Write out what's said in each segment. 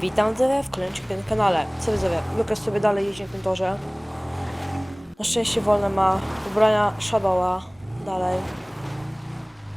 Witam widzowie w kolejnym na kanale. Co widzowie, Lukas sobie dalej jeździ na tym torze. Na szczęście wolne ma ubrania Shadowa dalej.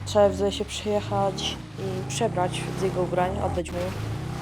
Trzeba widzowie się przyjechać i przebrać z jego ubrań, oddać mu.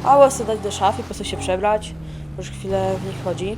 Albo sobie dać do szafy, po prostu się przebrać, już chwilę w nich chodzi.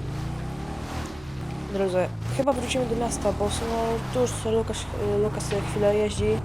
Drodzy, chyba wrócimy do miasta, bo no, tu już sobie Lukas, Lukas sobie chwilę jeździ.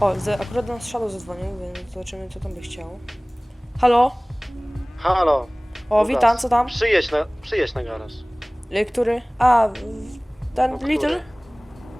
O, z- akurat do nas Shadow zadzwonił, więc zobaczymy co tam by chciał. Halo? Halo. O, Lukas, witam, co tam? Przyjedź na, przyjedź na garaż. Y, Który? A, w- ten No, który? Little?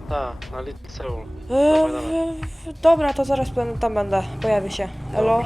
Tak, na liceum. Y, Dawaj, w- dawaj. w- dobra, to zaraz będę- tam będę. Pojawi się. Elo?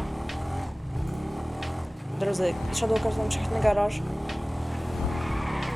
Drodzy, Shadow każe nam na garaż.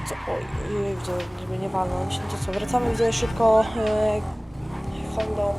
Co? Oj, ojej, widzę, żeby nie walnąć. No to co, wracamy widzę szybko y, Hondą do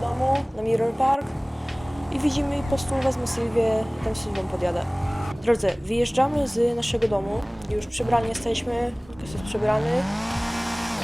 domu, na Mirror Park. I widzimy po prostu wezmę Sylwię i tam Sylwą podjadę. Drodzy, wyjeżdżamy z naszego domu. Już przebrani jesteśmy, Lukas jest przebrany.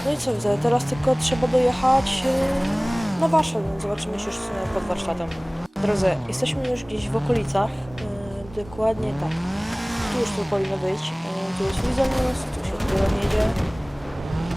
No i co widzę, teraz tylko trzeba dojechać yy, na warsztat, więc zobaczymy się już pod warsztatem. Drodzy, jesteśmy już gdzieś w okolicach, yy, dokładnie tak. Tu już to powinno być, yy, tu jest Wizelnus, tu się dopiero jedzie.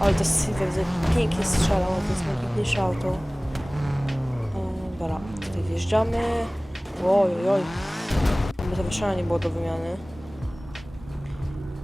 Ale to Sylwia, widzę, pięknie strzelał, to jest najpiękniejsze auto. Dobra, tutaj wjeżdżamy. Oj, oj, oj. Bo zawieszenia nie było do wymiany.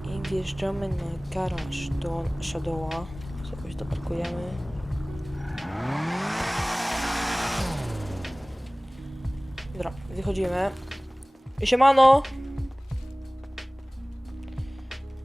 I wjeżdżamy na garaż do Shadowa. Jakoś doparkujemy. Dobra, wychodzimy. Siemano!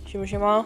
Siema, siema.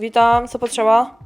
Witam, co potrzeba?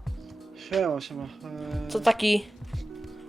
Siema, siema. Eee, Co taki?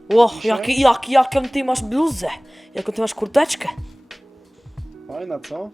Ło, jaki, jaki, jaką ty masz bluzę? Jaką ty masz kurteczkę? Fajna, co?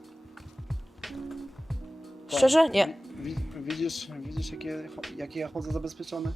Szczerze? Nie. Wi widzisz, widzisz jakie, jakie ja chodzę zabezpieczony?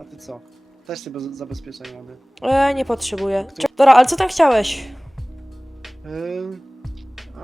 A ty co? Też sobie bez- zabezpieczenie mamy. E, nie potrzebuję. Dobra, ale co tam chciałeś?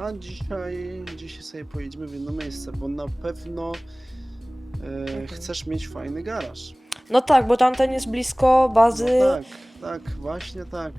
A dzisiaj, dzisiaj sobie pojedziemy w jedno miejsce, bo na pewno eee, Mhm. chcesz mieć fajny garaż. No tak, bo tamten jest blisko No bazy. tak, tak, właśnie tak.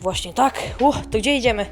Właśnie tak. Uh, to gdzie idziemy?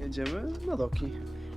Jedziemy na doki.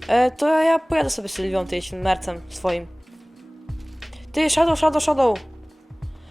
E, to ja pojadę sobie z Sylwią, ty tym mercem swoim. Ty, Shadow, Shadow, Shadow.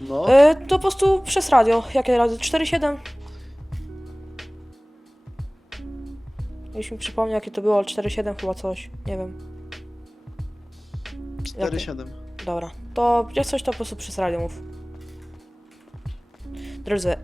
No, E, to po prostu przez radio. Jakie radio? 4.7? Już mi przypomniał, jakie to było, ale 4.7 chyba coś. Nie wiem. 4-7. Dobra. To jak coś, to po prostu przez radio mów. Drodzy,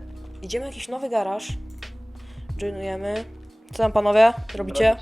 idziemy w jakiś nowy garaż. Joinujemy. Co tam panowie robicie?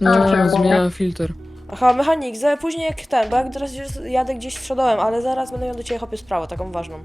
No, zmieniałem filtr. Aha, mechanik, za, później jak ten, bo jak teraz jadę gdzieś z ale zaraz będę miał do ciebie chopię sprawę, taką ważną.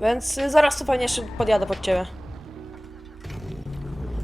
Więc y, zaraz tu pewnie jeszcze podjadę pod ciebie.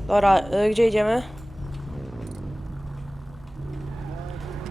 Dobra, y, gdzie idziemy?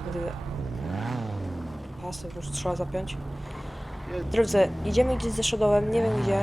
Gdy- Pasy już trzeba zapiąć. Drodzy, idziemy gdzieś ze Shadowem, nie wiem gdzie.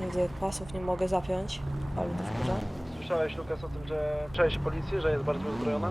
Nie widzę pasów, nie mogę zapiąć, ale to wkurza. Słyszałeś, Lukas, o tym, że cześć policję, że jest bardzo uzbrojona?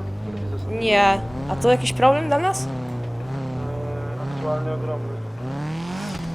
Nie, a to jakiś problem dla nas? Eee, aktualnie ogromny.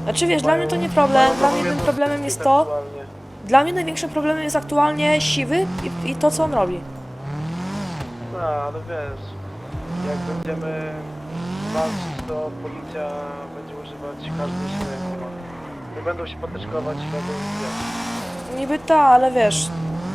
Znaczy wiesz, dla mnie to nie problem. Dla mnie tym problemem jest to. Dla mnie największym problemem jest aktualnie siwy i, i to co on robi. No, ale wiesz, jak będziemy walczyć, to policja będzie używać każdej siły, jaką ma. Nie będą się patyczkować, będą. Niby ta, ale wiesz,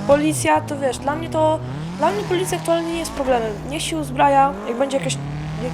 policja to wiesz, dla mnie to. Dla mnie policja aktualnie nie jest problemem. Niech się uzbraja, jak będzie jakieś. Jak,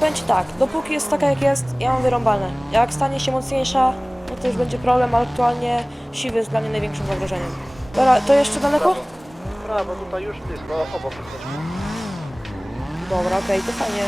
będzie tak, dopóki jest taka jak jest, ja mam wyrąbane. Jak stanie się mocniejsza, no to już będzie problem, ale aktualnie siwy jest dla mnie największym zagrożeniem. Dobra, to jeszcze daleko? Prawo, tutaj już blisko, obok jesteśmy. Dobra, okej, to fajnie.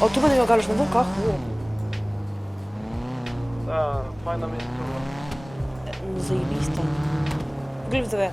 O, tu będę miał garaż na wółkach. Tak, fajna miejscowa. Zajebista. W ogóle widzowie,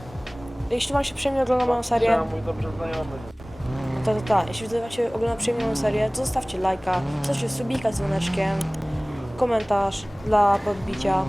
jeśli wam się przyjemnie ogląda moją serię, Ja, mój dobry znajomy. to to ta, jeśli widzowie wam się ogląda przyjemnie moją serię, to zostawcie lajka, zostawcie subika z dzwoneczkiem, komentarz dla podbicia.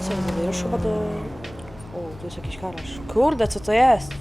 I co widzowie, już chyba do... O, tu jest jakiś garaż. Kurde, co to jest?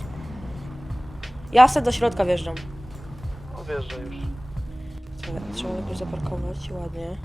Ja se do środka wjeżdżam. O, wiesz, że już. Trzeba, trzeba jakoś zaparkować ładnie.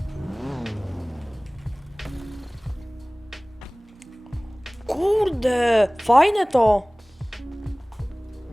kurde, fajne to.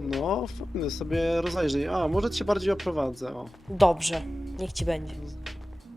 No, fajny, sobie rozejrzyj. A, może cię bardziej oprowadzę, o. Dobrze, niech ci będzie.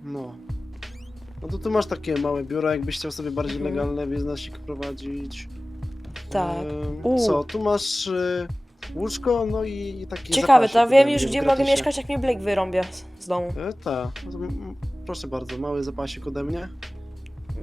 No. No to tu masz takie małe biuro, jakbyś chciał sobie bardziej Mhm. legalny biznesik prowadzić. Tak. U. co, tu masz y, łóżko, no i taki Ciekawe, zapasik to wiem już, gdzie mogę mieszkać, jak mnie Blake wyrąbie z- z domu. E, tak, no m- proszę bardzo, mały zapasik ode mnie.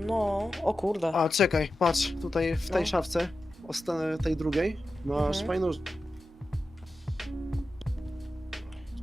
No, o kurde. A, czekaj, patrz, tutaj w tej No. szafce, osta- tej drugiej, masz Mhm. fajną...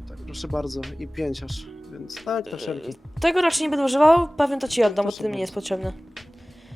Tutaj, proszę bardzo, i pięć aż, więc tak, na wszelki. Tego raczej nie będę używał, pewnie to ci oddam, bo Proszę ty mi nie jest potrzebny.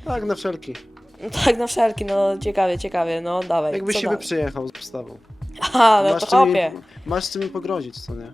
Tak, na wszelki. No Tak, na wszelki, no ciekawie, ciekawie, no dawaj. Jakbyś co dalej? przyjechał z postawą. Aha, no masz, to czym mi, hopie. masz czym mi pogrozić, co nie?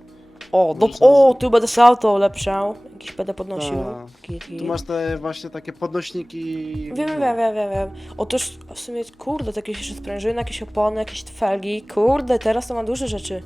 O, do, Możesz o, tu będę sobie auto ulepszał. Jakiś będę podnosił. Tak. Git, git. Tu masz te właśnie takie podnośniki... Wiem, no. wiem, wiem, wiem, wiem. Otóż w sumie, kurde, to jakieś jeszcze sprężyny, jakieś opony, jakieś felgi. Kurde, teraz to ma duże rzeczy.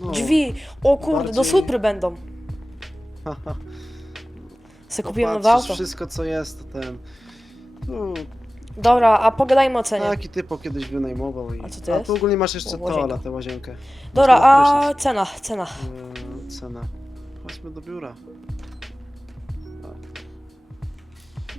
No. Drzwi! O kurde, do bardziej- supry będą. Haha. Se kupiłem nowe Popatrzysz, auto. wszystko co jest, ten... Tu, Dobra, a pogadajmy o cenie. taki typo kiedyś wynajmował i... A co to A jest? tu ogólnie masz jeszcze łazienka. toaletę, łazienkę. Dobra, Można a cena, cena. Yy, cena. Chodźmy do biura.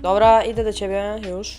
Dobra, idę do ciebie już.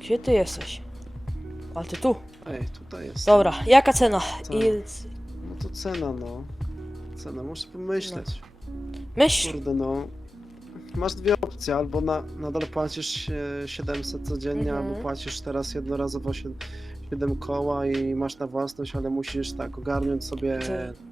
Gdzie ty jesteś? A ty tu. Ej, tutaj jest. Dobra, jaka cena? Cena. I... No to cena, no. Cena, muszę pomyśleć. Myśl. Kurde, no. Masz dwie opcje, albo na, nadal płacisz e, 700 codziennie, Mhm. albo płacisz teraz jednorazowo 7 koła i masz na własność, ale musisz tak ogarnąć sobie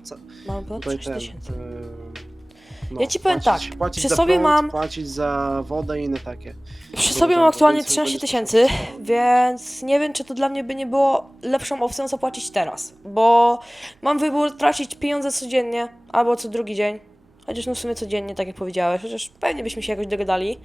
ca- Mam ponad tutaj 6 ten. tysięcy. e, no, Ja ci powiem płacić, tak, Płacić przy za sobie prąd, mam- Płacić za wodę i inne takie. Przy sobie mam aktualnie więcej 13 będziesz tysięcy, więc nie wiem, czy to dla mnie by nie było lepszą opcją zapłacić teraz, bo mam wybór tracić pieniądze codziennie albo co drugi dzień, chociaż no w sumie codziennie, tak jak powiedziałeś, chociaż pewnie byśmy się jakoś dogadali,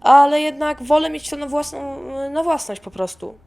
ale jednak wolę mieć to na, własną, na własność po prostu.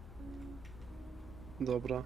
Dobra.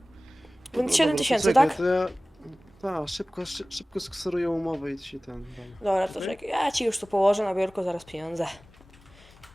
Więc No 7 dobra, to tysięcy, czekaj, tak? To ja... Ta, szybko, szy, szybko skseruję umowę i ci ten dam. Dobra, to czekaj, ja ci już tu położę na biurko zaraz pieniądze.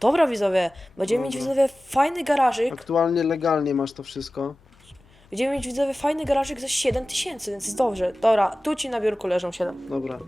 Dobra widzowie, będziemy mieć Dobra. widzowie fajny garażyk, Aktualnie legalnie masz to wszystko. będziemy mieć widzowie fajny garażyk za 7 tysięcy, więc jest dobrze. Dobra, tu ci na biurku leżą 7. Dobra.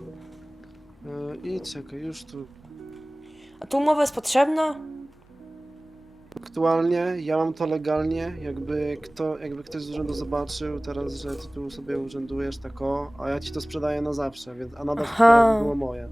E, I czekaj, już tu. A tu umowa jest potrzebna? Aktualnie ja mam to legalnie, jakby kto, jakby ktoś z urzędu zobaczył teraz, że ty tu sobie urzędujesz tak o, a ja ci to sprzedaję na zawsze, więc a nadal Aha. to było moje.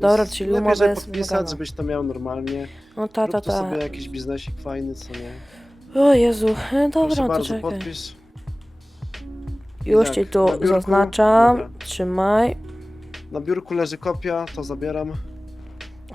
Dobra, Więc czyli lepiej, umowa żeby jest podpisać, wymagana. żebyś to miał normalnie. No ta, ta, Rób tu ta. sobie jakiś biznesik fajny, co nie. O Jezu, e, Proszę dobra, to bardzo, czekaj. podpisz. Już Tak, ci na tu biurku. zaznaczam. Dobra. Trzymaj. Na biurku leży kopia, to zabieram.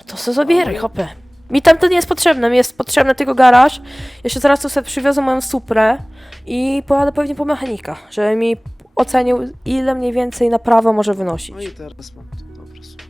To se zabieraj, hopy. Mi tam to nie jest potrzebne, mi jest potrzebny tylko garaż. Jeszcze teraz tu sobie przywiozę moją suprę i pojadę pewnie po mechanika, żeby mi ocenił ile mniej więcej na prawo może wynosić. No i teraz mam to, dobra. super.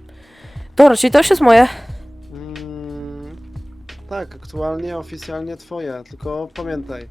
Dobra, czyli to już jest moje. Mm, tak, aktualnie, oficjalnie twoje, tylko pamiętaj.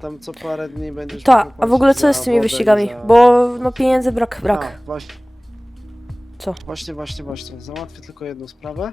Tam co parę dni będziesz Tak, a w ogóle płacić co jest za z tymi wodę i wyścigami? za- Bo no pieniędzy brak, brak. A, właśnie. Co? Właśnie, właśnie, właśnie. Załatwię tylko jedną sprawę.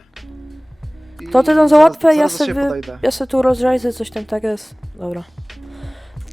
I To ty tam zaraz- załatwię, ja zaraz do ciebie sobie- podejdę. Ja sobie tu rozrejdzę, coś tam tak jest. Dobra.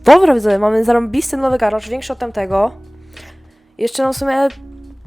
Dobra, widzę, mamy zarąbisty nowy garaż, większy od tamtego. Jeszcze no w sumie,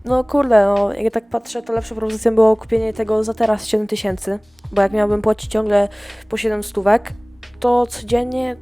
no kurde, no jak tak patrzę, to lepszą propozycją było kupienie tego za teraz 7 tysięcy. Bo jak miałbym płacić ciągle po 7 stówek, to codziennie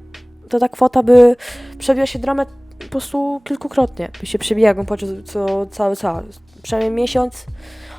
to ta kwota by przebiła się dramę po prostu kilkukrotnie. By się przebija, jakbym płacił co cały cały. Przynajmniej miesiąc.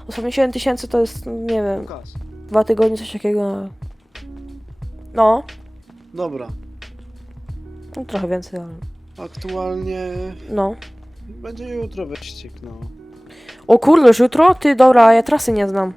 Ostatnio 7 tysięcy to jest, nie wiem, Łukasz. dwa tygodnie, coś takiego. No, Dobra. no trochę więcej, ale... Aktualnie No. będzie jutro wyścig, no. O kurde, już jutro? Ty, dobra, ja trasy nie znam.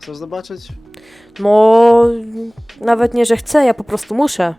Chcesz zobaczyć? No, nawet nie, że chcę, ja po prostu muszę.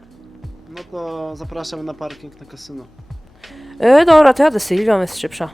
No to zapraszam na parking na kasyno. E, dobra, to jadę, Sylwią jest szybsza.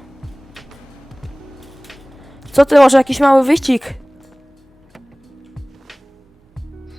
Co ty, może jakiś mały wyścig?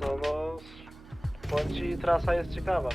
Co no... Powiem ci, trasa jest ciekawa.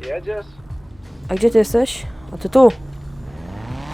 Jedziesz? A gdzie ty jesteś? A ty tu.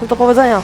No to powodzenia.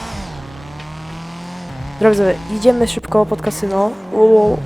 Drodzy, idziemy szybko pod kasyno. Uuu.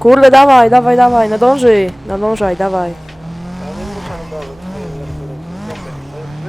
Kurde, dawaj, dawaj, dawaj, nadąży, nadążaj, dawaj. Nie muszę.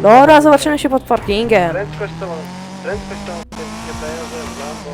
Dobra, zobaczymy się pod parkingiem. Prędkość to mam, prędkość to mam nie daję, że znam, bo...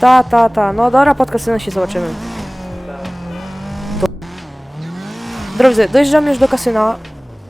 Ta, ta, ta, no dobra, pod kasyno się zobaczymy. tak. Drodzy, dojeżdżamy już do kasyna.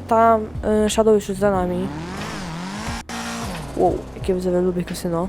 Tam y, Shadow już jest za nami. Wow, jakie widzowie lubię kasyno.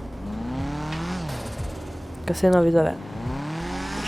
Kasyno widzowie.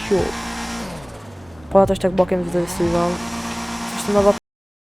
Siu. Pola też tak bokiem widzowie stójwam. Coś to nowa